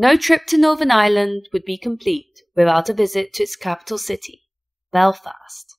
No trip to Northern Ireland would be complete without a visit to its capital city, Belfast.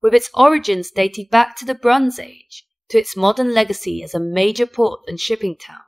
With its origins dating back to the Bronze Age to its modern legacy as a major port and shipping town,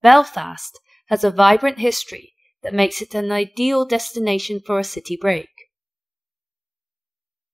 Belfast has a vibrant history that makes it an ideal destination for a city break.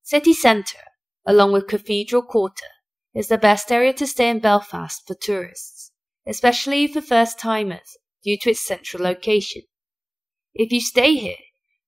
City centre, along with Cathedral Quarter, is the best area to stay in Belfast for tourists, especially for first timers due to its central location. If you stay here,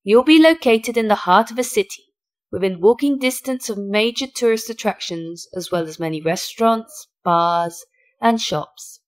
you'll be located in the heart of a city within walking distance of major tourist attractions as well as many restaurants, bars, and shops.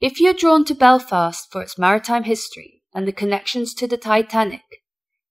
If you're drawn to Belfast for its maritime history and the connections to the Titanic,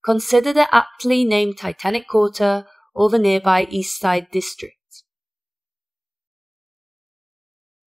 consider the aptly named Titanic Quarter or the nearby East Side District.